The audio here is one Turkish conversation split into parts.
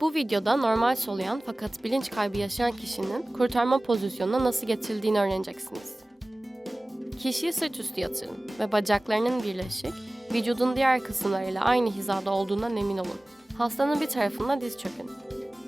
Bu videoda normal soluyan fakat bilinç kaybı yaşayan kişinin kurtarma pozisyonuna nasıl getirildiğini öğreneceksiniz. Kişiyi sırt üstü yatırın ve bacaklarının birleşik, vücudun diğer kısımlarıyla aynı hizada olduğundan emin olun. Hastanın bir tarafına diz çökün.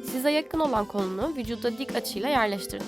Size yakın olan kolunu vücuda dik açıyla yerleştirin.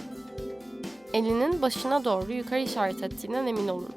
Elinin başına doğru yukarı işaret ettiğinden emin olun.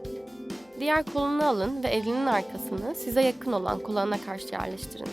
Diğer kolunu alın ve elinin arkasını size yakın olan kulağına karşı yerleştirin.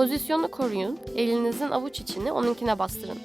Pozisyonu koruyun, elinizin avuç içini onunkine bastırın.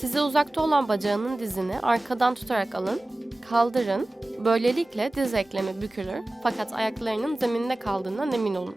Size uzakta olan bacağının dizini arkadan tutarak alın, kaldırın. Böylelikle diz eklemi bükülür fakat ayaklarının zeminde kaldığından emin olun.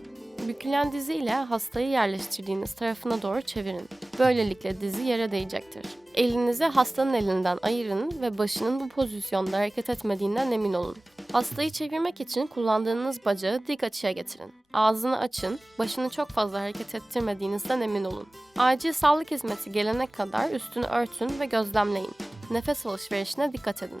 Bükülen dizi ile hastayı yerleştirdiğiniz tarafına doğru çevirin. Böylelikle dizi yere değecektir. Elinizi hastanın elinden ayırın ve başının bu pozisyonda hareket etmediğinden emin olun. Hastayı çevirmek için kullandığınız bacağı dik açıya getirin. Ağzını açın, başını çok fazla hareket ettirmediğinizden emin olun. Acil sağlık hizmeti gelene kadar üstünü örtün ve gözlemleyin. Nefes alışverişine dikkat edin.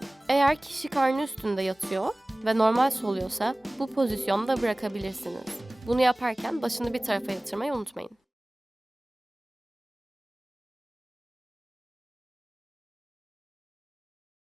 Eğer kişi karnı üstünde yatıyor ve normal soluyorsa bu pozisyonda bırakabilirsiniz. Bunu yaparken başını bir tarafa yatırmayı unutmayın.